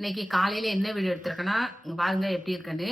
இன்னைக்கு காலையில என்ன வீடியோ எடுத்திருக்கேன்னா பாருங்க எப்படி இருக்குன்னு.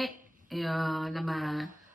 நம்ம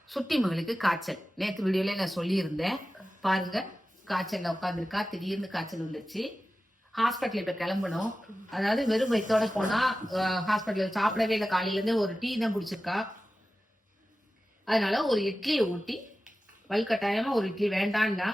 சுட்டி மகளுக்கு காய்ச்சல். நேற்று வீடியோல நான் சொல்லியிருந்தேன். பாருங்க காய்ச்சல்ல உட்காந்துருக்கா திடீர்னு காய்ச்சல் வந்துச்சு ஹாஸ்பிட்டல் இப்ப கிளம்பணும். அதாவது வெறும் வயித்தோட போனா ஹாஸ்பிட்டல் சாப்பிடவே இல்லை. காலையில இருந்து ஒரு டீ தான் குடிச்சிருக்கா. அதனால ஒரு இட்லியை ஊட்டி வலுக்கட்டாயமா ஒரு இட்லி வேண்டான்னா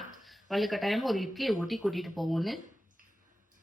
வலுக்கட்டாயமா ஒரு இட்லியை ஊட்டி கூட்டிட்டு போவோம்னு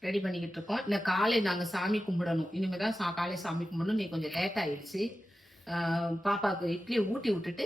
ரெடி பண்ணிக்கிட்டு இருக்கோம் இல்லை காலை நாங்கள் சாமி கும்பிடணும். இனிமேல் தான் சா காலை சாமி கும்பிடணும். நீ கொஞ்சம் லேட் ஆயிடுச்சு. பாப்பாவுக்கு இட்லியை ஊட்டி விட்டுட்டு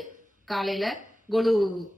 காலையில் கொலு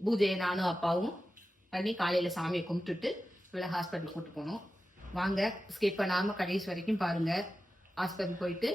பூஜையை நானும் அப்பாவும் பண்ணி காலையில் சாமியை கும்பிட்டுட்டு இவ்வளோ ஹாஸ்பிட்டல் கூட்டு போனோம். வாங்க ஸ்கிப் பண்ணாமல் கடைசி வரைக்கும் பாருங்கள் ஹாஸ்பிட்டல் போயிட்டு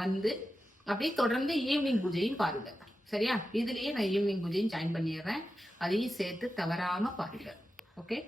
வந்து அப்படியே தொடர்ந்து ஈவினிங் பூஜையும் பாருங்கள் சரியா? இதுலேயே நான் ஈவினிங் பூஜையும் ஜாயின் பண்ணிடுறேன். அதையும் சேர்த்து தவறாமல் பாருங்கள் ஓகே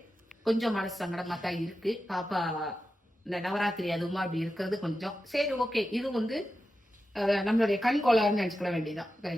கொஞ்சம் மனசு சங்கடமா தான் இருக்கு. பாப்பா இந்த நவராத்திரி அதுவுமா அப்படி இருக்கிறது கொஞ்சம். சரி ஓகே. இது வந்து நம்மளுடைய கண் கோளாறுன்னு நினைச்சுக்கிட வேண்டியதான் வேற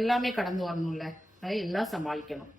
எல்லாமே கடந்து வரணும்ல. அதை எல்லாம் சமாளிக்கணும்.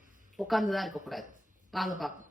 உட்காந்துதான் இருக்கக்கூடாது. வாங்க பார்ப்போம்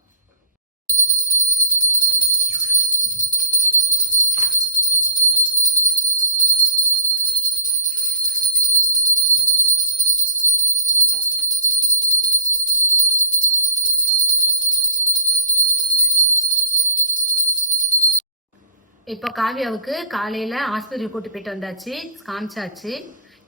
இப்போ காவியாவுக்கு காலையில ஆஸ்பத்திரி கூட்டு போயிட்டு வந்தாச்சு காமிச்சாச்சு.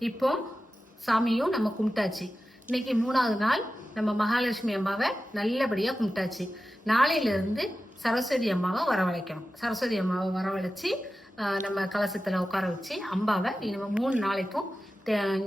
இப்போ சாமியும் நம்ம கும்பிட்டாச்சு. இன்னைக்கு மூணாவது நாள் நம்ம மகாலட்சுமி அம்மாவை நல்லபடியா கும்பிட்டாச்சு. நாளையில இருந்து சரஸ்வதி அம்மாவை வரவழைக்கணும். சரஸ்வதி அம்மாவை வரவழைச்சு நம்ம கலசத்துல உட்கார வச்சு அம்பாவை நம்ம மூணு நாளைக்கும்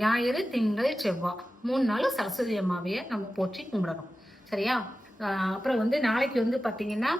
ஞாயிறு திங்கள் செவ்வாய் மூணு நாளும் சரஸ்வதி அம்மாவையை நம்ம போற்றி கும்பிடணும். சரியா? அப்புறம் வந்து நாளைக்கு வந்து பாத்தீங்கன்னா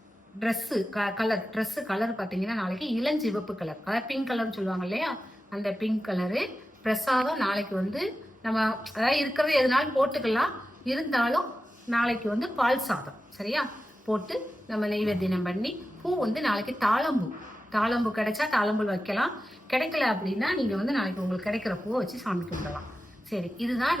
ட்ரெஸ்ஸு க கலர் ட்ரெஸ்ஸு கலர் பார்த்தீங்கன்னா நாளைக்கு இளஞ்சிவப்பு கலர் அதாவது பிங்க் கலர்னு சொல்லுவாங்க இல்லையா? அந்த பிங்க் கலரு பிரசாதம் நாளைக்கு வந்து நம்ம அதாவது இருக்கிறது எதுனாலும் போட்டுக்கலாம். இருந்தாலும் நாளைக்கு வந்து பால் சாதம் சரியா? போட்டு நம்ம நெய்வேத்தியம் பண்ணி பூ வந்து நாளைக்கு தாளம்பூ. தாளம்பூ கிடைச்சா தாளம்பூ வைக்கலாம். கிடைக்கல அப்படின்னா நீங்கள் வந்து நாளைக்கு உங்களுக்கு கிடைக்கிற பூவை வச்சு சாமி கும்பிடலாம். சரி இதுதான்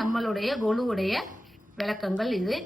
நம்மளுடைய கொலுவுடைய விளக்கங்கள் இது.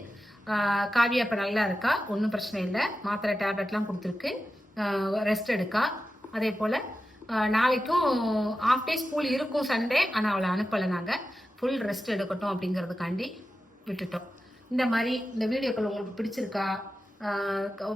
காவியா இப்போ நல்லா இருக்கா? ஒன்றும் பிரச்சனை இல்லை. மாத்திரை டேப்லெட்லாம் கொடுத்துருக்கு. ரெஸ்ட் எடுக்கா. அதே போல் நாளைக்கும் ஆஃப் டே ஸ்கூல் இருக்கும் சண்டே ஆனால் அவளை அனுப்பலை நாங்கள் ஃபுல் ரெஸ்ட் எடுக்கட்டும் அப்படிங்கிறதுக்காண்டி விட்டுட்டோம். இந்த மாதிரி இந்த வீடியோக்கள் உங்களுக்கு பிடிச்சிருக்கா?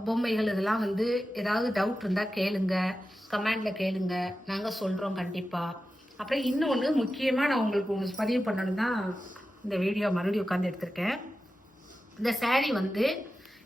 பொம்மைகள் இதெல்லாம் வந்து ஏதாவது டவுட் இருந்தால் கேளுங்க. கமெண்டில் கேளுங்க. நாங்கள் சொல்கிறோம் கண்டிப்பாக அப்புறம் இன்னொன்று முக்கியமாக நான் உங்களுக்கு உங்களுக்கு பதிவு பண்ணணும் தான் இந்த வீடியோ மறுபடியும் உட்காந்து எடுத்திருக்கேன். இந்த சேரீ வந்து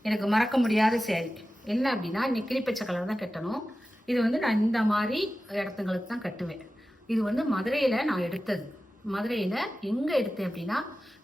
எனக்கு மறக்க முடியாத சேரீ என்ன அப்படின்னா நெக்கிலி பச்சை கலர் தான் கட்டணும். இது வந்து நான் இந்த மாதிரி இடத்துங்களுக்கு தான் கட்டுவேன். இது வந்து மதுரையில் நான் எடுத்தது. மதுரையில் எங்கே எடுத்தேன் அப்படின்னா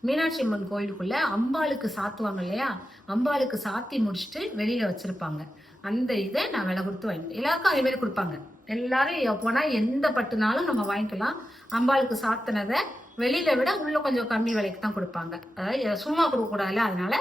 மீனாட்சி அம்மன் கோயிலுக்குள்ளே அம்பாளுக்கு சாத்துவாங்க இல்லையா? அம்பாளுக்கு சாத்தி முடிச்சுட்டு வெளியில் வச்சுருப்பாங்க. அந்த இதை நான் விலை கொடுத்து வாங்கிட்டேன் எல்லாருக்கும் அதேமாரி கொடுப்பாங்க. எல்லாரும் போனால் எந்த பட்டுனாலும் நம்ம வாங்கிக்கலாம். அம்பாளுக்கு சாத்தினதை வெளியில விட உள்ள கொஞ்சம் கம்மி விலைக்கு தான் கொடுப்பாங்க. அதாவது சும்மா கொடுக்கக்கூடாதுல அதனால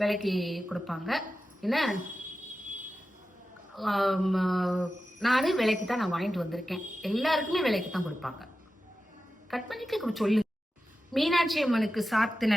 விலைக்கு கொடுப்பாங்க. என்ன? நானும் விலைக்கு தான் நான் வாங்கிட்டு வந்திருக்கேன். எல்லாருக்குமே விலைக்கு தான் கொடுப்பாங்க. கட் பண்ணிட்டு சொல்லு மீனாட்சி அம்மனுக்கு சாத்தின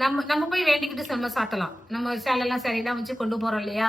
நம்ம நம்ம போய் வேண்டிக்கிட்டு நம்ம சாத்தலாம் நம்ம சேலைலாம் சரியெல்லாம் வச்சு கொண்டு போறோம் இல்லையா?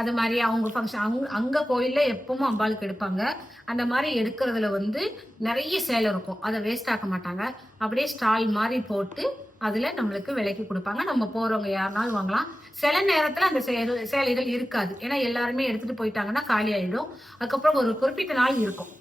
அது மாதிரி அவங்க ஃபங்க்ஷன் அவங்க அங்க கோயில்ல எப்பவும் அம்பாளுக்கு எடுப்பாங்க. அந்த மாதிரி எடுக்கிறதுல வந்து நிறைய சேலை இருக்கும். அதை வேஸ்ட் ஆக்க மாட்டாங்க. அப்படியே ஸ்டால் மாதிரி போட்டு அதுல நம்மளுக்கு விலைக்கு கொடுப்பாங்க. நம்ம போறவங்க யாருனாலும் வாங்கலாம். சில நேரத்துல அந்த சேலை சேலைகள் இருக்காது. ஏன்னா எல்லாருமே எடுத்துட்டு போயிட்டாங்கன்னா காலி ஆயிடும். அதுக்கப்புறம் ஒரு குறிப்பிட்ட நாள் இருக்கும்.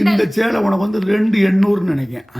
இந்த சேலை உனக்கு வந்து ரெண்டு எண்ணூறுன்னு நினைக்கிறேன்.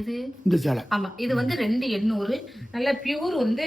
இது? இந்த சேலை ஆமா இது வந்து ரெண்டு எண்ணூறு. நல்ல பியூர் வந்து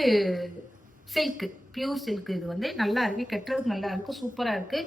சில்க் பியூர் சில்க் இது வந்து நல்லா இருக்கு. கட்டுறதுக்கு நல்லா இருக்கு. சூப்பரா இருக்கு.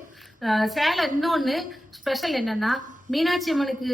அஹ் சேலை இன்னொன்னு ஸ்பெஷல் என்னன்னா மீனாட்சி அம்மனுக்கு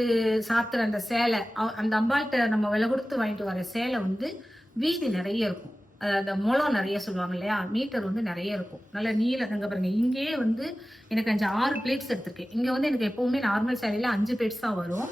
சாத்துற அந்த சேலை அந்த அம்பாள்கிட்ட நம்ம விலை கொடுத்து வாங்கிட்டு வர சேலை வந்து வீதி நிறைய இருக்கும். அந்த முளம் நிறைய சொல்லுவாங்க இல்லையா? மீட்டர் வந்து நிறைய இருக்கும். நல்ல நீல தங்க பாருங்க இங்கேயே வந்து எனக்கு அஞ்சு ஆறு பிளேட்ஸ் எடுத்திருக்கேன். இங்க வந்து எனக்கு எப்பவுமே நார்மல் சேலையில அஞ்சு பிளேட்ஸ் தான் வரும்.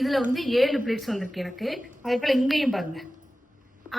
இதில் வந்து ஏழு பிளேட்ஸ் வந்திருக்கு எனக்கு. அதே போல் இங்கேயும் பாருங்கள்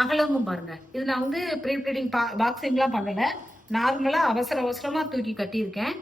அகலமும் பாருங்கள் இது நான் வந்து ப்ரீ ப்ளீடிங் பாக்ஸிங்லாம் பண்ணலை. நார்மலாக அவசர அவசரமாக தூக்கி கட்டியிருக்கேன்.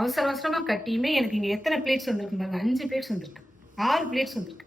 அவசர அவசரமாக கட்டியுமே எனக்கு இங்கே எத்தனை பிளேட்ஸ் வந்திருக்கு பாருங்க. அஞ்சு பிளேட்ஸ் வந்திருக்கு. ஆறு பிளேட்ஸ் வந்திருக்கு.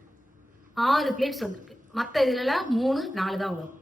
ஆறு பிளேட்ஸ் வந்திருக்கு. மற்ற இதுலலாம் மூணு நாலு தான் வரும்.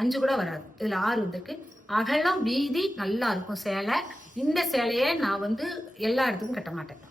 அஞ்சு கூட வராது. இதில் ஆறு வந்திருக்கு. அகலம் வீதி நல்லா இருக்கும் சேலை. இந்த சேலையை நான் வந்து எல்லா இடத்துக்கும் கட்ட மாட்டேன்.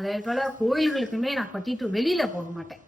அதே போல் கோயில்களுக்குமே நான் கட்டிட்டு வெளியில் போக மாட்டேன்.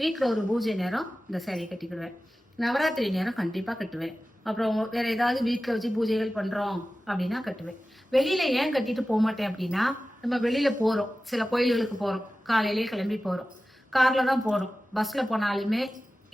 வீட்டில் ஒரு பூஜை நேரம் இந்த சேரீ கட்டிக்கிடுவேன். நவராத்திரி நேரம் கண்டிப்பாக கட்டுவேன். அப்புறம் வேற ஏதாவது வீட்டில் வச்சு பூஜைகள் பண்ணுறோம் அப்படின்னா கட்டுவேன். வெளியில ஏன் கட்டிட்டு போக மாட்டேன் அப்படின்னா நம்ம வெளியில போகிறோம் சில கோயில்களுக்கு போகிறோம் காலையிலேயே கிளம்பி போகிறோம் கார்ல தான் போகிறோம் பஸ்ல போனாலுமே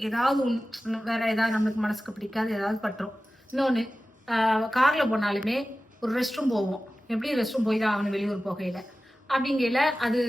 ஏதாவது ஒண்ணு வேற ஏதாவது நம்மளுக்கு மனசுக்கு பிடிக்காது ஏதாவது பட்டுரும் இன்னொன்று கார்ல போனாலுமே ஒரு ரெஸ்ட் ரூம் போவோம். எப்படி ரெஸ்ட் ரூம் போய் தான் ஆகணும் வெளியூர் போகையில்? அப்படிங்கையில அது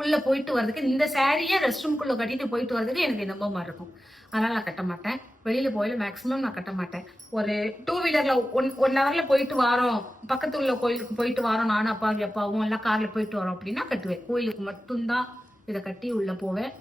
உள்ள போயிட்டு வர்றதுக்கு இந்த சாரியை ரெஸ்ட் ரூம்குள்ள கட்டிட்டு போயிட்டு வர்றதுக்கு எனக்கு என்னமோ மாதிரி இருக்கும். அதனால நான் கட்ட மாட்டேன். வெளியில போயில மேக்ஸிமம் நான் கட்ட மாட்டேன். ஒரு டூ வீலர்ல ஒன் ஒன் ஹவர்ல போயிட்டு வரோம். பக்கத்து உள்ள கோயிலுக்கு போயிட்டு வரோம் நானும் அப்பா அப்பாவும் எல்லாம் கார்ல போயிட்டு வரோம் அப்படின்னா கட்டுவேன். கோயிலுக்கு மட்டும்தான் இதை கட்டி உள்ள போவேன்.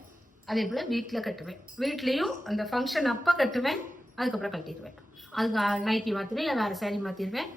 அதே போல வீட்டில் கட்டுவேன். வீட்லயும் அந்த ஃபங்க்ஷன் அப்ப கட்டுவேன் அதுக்கப்புறம் கட்டிடுவேன். அதுக்கு நைட்டி மாத்திருவேன் இல்லை வேற சாரி மாத்திருவேன்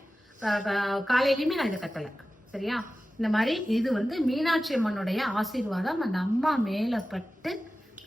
காலையிலயுமே நான் இதை கட்டலை. சரியா? இந்த மாதிரி இது வந்து மீனாட்சி அம்மனுடைய ஆசீர்வாதம். அந்த அம்மா மேல பட்டு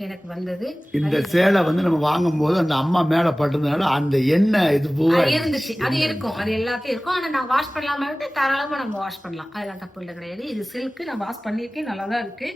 எனக்கு வந்தது. இந்த சேலை வந்து நம்ம வாங்கும்போது அந்த அம்மா மேல பட்டதுனால அந்த எண்ணெய் இது பூரா இருந்துச்சு. அது இருக்கும். அது எல்லாத்தையும் இருக்கும். ஆனா நான் வாஷ் பண்ணலாம விட்டு தாராளமா நம்ம வாஷ் பண்ணலாம். அதெல்லாம் தப்பு இல்லை கிடையாது. இது சில்க் நான் வாஷ் பண்ணியிருக்கேன். நல்லா தான் இருக்கு.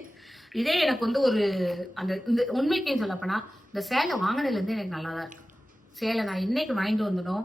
இதே எனக்கு வந்து ஒரு அந்த இந்த உண்மைக்கும் சொல்லப்போனா இந்த சேலை வாங்கினதுல இருந்து எனக்கு நல்லா தான் இருக்கு. சேலை நான் இன்னைக்கு வாங்கிட்டு வந்தனோ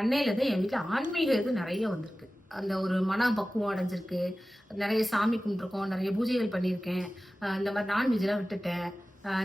அன்னையில இருந்து என் வீட்டுல ஆன்மீக இது நிறைய வந்திருக்கு. அந்த ஒரு மன பக்குவம் அடைஞ்சிருக்கு. நிறைய சாமி கும்பிட்டுருக்கோம் நிறைய பூஜைகள் பண்ணியிருக்கேன். இந்த மாதிரி நான்வெஜ்லாம் விட்டுட்டேன்.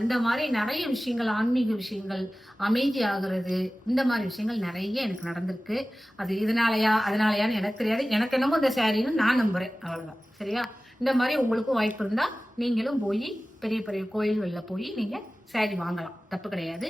இந்த மாதிரி நிறைய விஷயங்கள் ஆன்மீக விஷயங்கள் அமைதி ஆகிறது இந்த மாதிரி விஷயங்கள் நிறைய எனக்கு நடந்திருக்கு. அது இதனாலயா அதனாலயான்னு எனக்கு தெரியாது. எனக்கு என்னமோ இந்த சாரின்னு நான் நம்புறேன். அவ்வளவுதான். சரியா? இந்த மாதிரி உங்களுக்கும் வாய்ப்பு இருந்தா நீங்களும் போய் பெரிய பெரிய கோயில்களில் போய் நீங்க சாரி வாங்கலாம். தப்பு கிடையாது.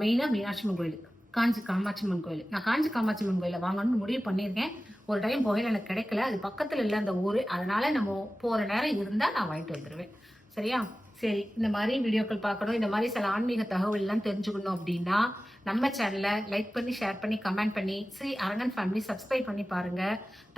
மெயினாக மீனாட்சி அம்மன் கோயில் காஞ்சி காமாட்சி அம்மன் கோயில். நான் காஞ்சி காமாட்சி அம்மன் வாங்கணும்னு முடிவு பண்ணியிருக்கேன். ஒரு டைம் போகையில் எனக்கு கிடைக்கல. அது பக்கத்தில் இல்லை அந்த ஊர். அதனால நம்ம போகிற நேரம் இருந்தால் நான் வாங்கிட்டு வந்துடுவேன் சரியா? சரி இந்த மாதிரி வீடியோக்கள் பார்க்கணும். இந்த மாதிரி சில ஆன்மீக தகவல்லாம் தெரிஞ்சுக்கணும் அப்படின்னா நம்ம சேனலை லைக் பண்ணி ஷேர் பண்ணி கமெண்ட் பண்ணி ஸ்ரீ அரங்கன் ஃபேமிலி சப்ஸ்கிரைப் பண்ணி பாருங்க.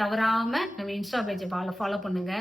தவறாம நம்ம இன்ஸ்டா பேஜை ஃபாலோ ஃபாலோ பண்ணுங்க.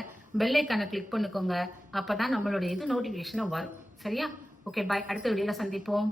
பெல் ஐக்கானை கிளிக் பண்ணிக்கோங்க. அப்பதான் நம்மளுடைய இது நோட்டிஃபிகேஷனும் வரும். சரியா? ஓகே பாய் அடுத்த வீடியோல சந்திப்போம்.